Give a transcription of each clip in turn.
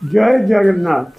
ଜୟ ଜଗନ୍ନାଥ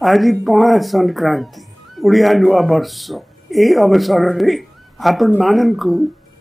ଆଜି ପଣା ସଂକ୍ରାନ୍ତି ଓଡ଼ିଆ ନୂଆ ବର୍ଷ ଏହି ଅବସରରେ ଆପଣମାନଙ୍କୁ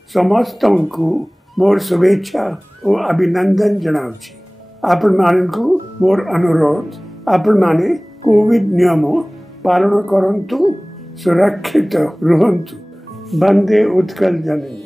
ସମସ୍ତଙ୍କୁ ମୋର ଶୁଭେଚ୍ଛା ଓ ଅଭିନନ୍ଦନ ଜଣାଉଛି ଆପଣମାନଙ୍କୁ ମୋର ଅନୁରୋଧ ଆପଣମାନେ କୋଭିଡ ନିୟମ ପାଳନ କରନ୍ତୁ ସୁରକ୍ଷିତ ରୁହନ୍ତୁ ବନ୍ଦେ ଉତ୍କଳ ଜନନୀ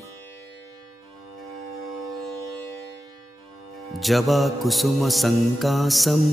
जवाकुसुमसङ्कासं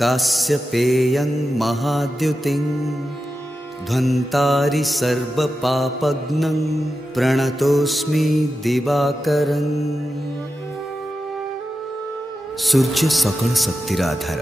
कास्यपेयं महाद्युतिं ध्वन्तारि सर्वपापग्नं प्रणतोऽस्मि ଦିବାକରଂ ସୂର୍ଯ୍ୟ ସକଳ ଶକ୍ତିର ଆଧାର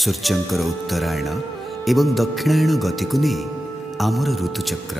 ସୂର୍ଯ୍ୟଙ୍କର ଉତ୍ତରାୟଣ ଏବଂ ଦକ୍ଷିଣାୟଣ ଗତିକୁ ନେଇ ଆମର ଋତୁଚକ୍ର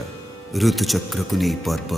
ଋତୁଚକ୍ରକୁ ନେଇ ପର୍ବ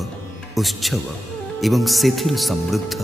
ଉତ୍ସବ ଏବଂ ସେଥିରୁ ସମୃଦ୍ଧ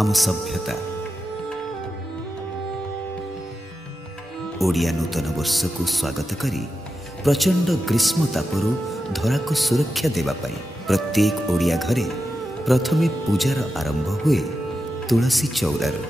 ଆମ ସଭ୍ୟତା ଓଡ଼ିଆ ନୂତନ ବର୍ଷକୁ ସ୍ୱାଗତ କରି ପ୍ରଚଣ୍ଡ ଗ୍ରୀଷ୍ମ ତାପରୁ ଧରାକୁ ସୁରକ୍ଷା ଦେବା ପାଇଁ ପ୍ରତ୍ୟେକ ଓଡ଼ିଆ ଘରେ ପ୍ରଥମେ ପୂଜାର ଆରମ୍ଭ ହୁଏ ତୁଳସୀ ଚଉରାରୁ।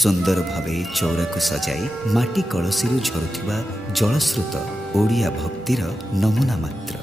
ସୁନ୍ଦର ଭାବେ ଚଉରାକୁ ସଜାଇ ମାଟି କଳସୀରୁ ଝରୁଥିବା ଜଳସ୍ରୋତ ଓଡ଼ିଆ ଭକ୍ତିର ନମୁନା ମାତ୍ର।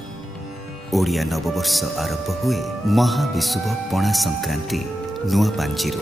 ଓଡ଼ିଆ ନବବର୍ଷ ଆରମ୍ଭ ହୁଏ ମହାବିଶୁଭ ପଣା ସଂକ୍ରାନ୍ତି ନୂଆ ପାଞ୍ଜିରୁ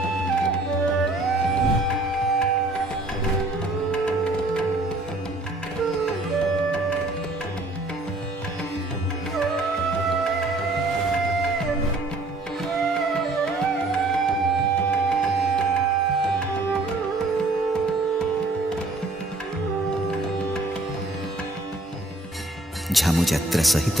ଝାମୁଯାତ୍ରା ସହିତ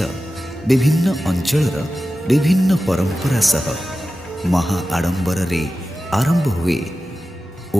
ବିଭିନ୍ନ ଅଞ୍ଚଳର ବିଭିନ୍ନ ପରମ୍ପରା ସହ ମହା ଆଡ଼ମ୍ବରରେ ଆରମ୍ଭ ହୁଏ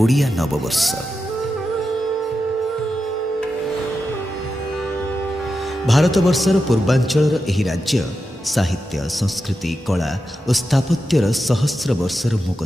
ଓଡ଼ିଆ ନବବର୍ଷ। ଭାରତବର୍ଷର ପୂର୍ବାଞ୍ଚଳର ଏହି ରାଜ୍ୟ ସାହିତ୍ୟ ସଂସ୍କୃତି କଳା ଓ ସ୍ଥାପତ୍ୟର ସହସ୍ର ବର୍ଷର ମୁକ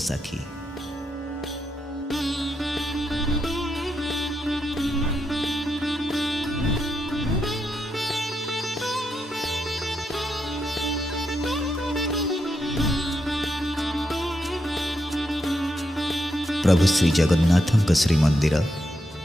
ପ୍ରଭୁ ଶ୍ରୀ ଜଗନ୍ନାଥଙ୍କ ଶ୍ରୀମନ୍ଦିର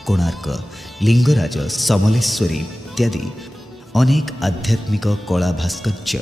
କୋଣାର୍କ ଲିଙ୍ଗରାଜ ସମଲେଶ୍ୱରୀ ଇତ୍ୟାଦି ଅନେକ ଆଧ୍ୟାତ୍ମିକ କଳା ଭାସ୍କର୍ଯ୍ୟ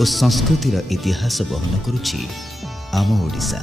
ଓ ସଂସ୍କୃତିର ଇତିହାସ ବହନ କରୁଛି ଆମ ଓଡ଼ିଶା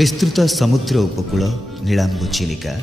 ବିସ୍ତୃତ ସମୁଦ୍ର ଉପକୂଳ ନୀଳାମ୍ବୁ ଚିଲିକା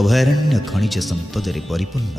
ଅଭୟାରଣ୍ୟ ଖଣିଜ ସମ୍ପଦରେ ପରିପୂର୍ଣ୍ଣ।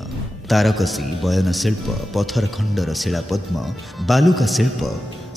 ତାରକସୀ ବୟନଶିଳ୍ପ ପଥରଖଣ୍ଡର ଶିଳାପଦ୍ମ ବାଲୁକା ଶିଳ୍ପ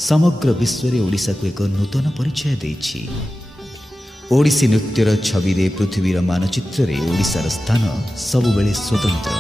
ସମଗ୍ର ବିଶ୍ୱରେ ଓଡ଼ିଶାକୁ ଏକ ନୂତନ ପରିଚୟ ଦେଇଛି। ଓଡ଼ିଶୀ ନୃତ୍ୟର ଛବିରେ ପୃଥିବୀର ମାନଚିତ୍ରରେ ଓଡ଼ିଶାର ସ୍ଥାନ ସବୁବେଳେ ସ୍ୱତନ୍ତ୍ର।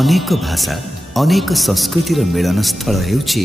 ଅନେକ ଭାଷା ଅନେକ ସଂସ୍କୃତିର ମିଳନସ୍ଥଳ ହେଉଛି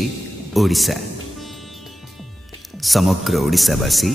ଓଡ଼ିଶା। ସମଗ୍ର ଓଡ଼ିଶାବାସୀ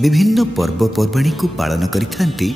ବିଭିନ୍ନ ପର୍ବପର୍ବାଣୀକୁ ପାଳନ କରିଥାନ୍ତି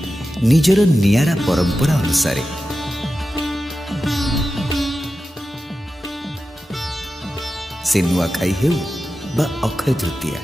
ନିଜର ନିଆରା ପରମ୍ପରା ଅନୁସାରେ। ସେ ନୂଆଖାଇ ହେଉ ବା ଅକ୍ଷୟ ତୃତୀୟା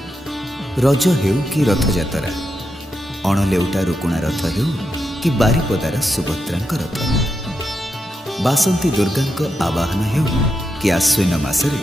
ରଜ ହେଉ କି ରଥଯାତ୍ରା ଅଣଲେଉଟା ରୁକୁଣା ରଥ ହେଉ କି ବାରିପଦାର ସୁଭଦ୍ରାଙ୍କ ରଥ ବାସନ୍ତୀ ଦୁର୍ଗାଙ୍କ ଆବାହନ ହେଉ କି ଆଶ୍ୱିନ ମାସରେ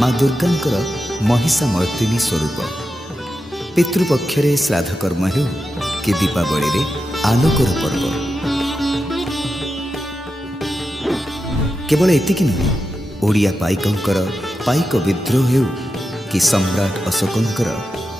ମା ଦୁର୍ଗାଙ୍କର ମହିଷା ମର୍ତ୍ତିନୀ ସ୍ୱରୂପ ପିତୃପକ୍ଷରେ ଶ୍ରାଦ୍ଧ କର୍ମ ହେଉ କି ଦୀପାବଳିରେ ଆଲୋକର ପର୍ବ କେବଳ ଏତିକି ନୁହେଁ ଓଡ଼ିଆ ପାଇକଙ୍କର ପାଇକ ବିଦ୍ରୋହ ହେଉ କି ସମ୍ରାଟ ଅଶୋକଙ୍କର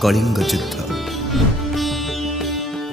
କଳିଙ୍ଗ ଯୁଦ୍ଧ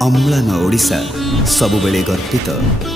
ଅମ୍ଳାନ ଓଡ଼ିଶା ସବୁବେଳେ ଗର୍ବିତ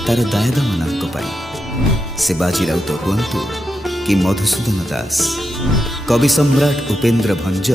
ତାର ଦାୟଦମାନଙ୍କ ପାଇଁ ସେ ବାଜି ରାଉତ ହୁଅନ୍ତୁ କି ମଧୁସୂଦନ ଦାସ କବି ସମ୍ରାଟ ଉପେନ୍ଦ୍ର ଭଞ୍ଜ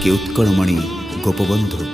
କି ଉତ୍କଳମଣି ଗୋପବନ୍ଧୁ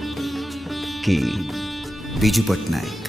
କି ବିଜୁ ପଟ୍ଟନାୟକ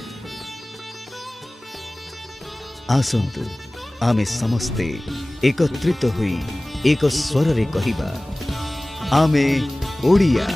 ଆସନ୍ତୁ ଆମେ ସମସ୍ତେ ଏକତ୍ରିତ ହୋଇ ଏକ ସ୍ୱରରେ କହିବା ଆମେ ଓଡ଼ିଆ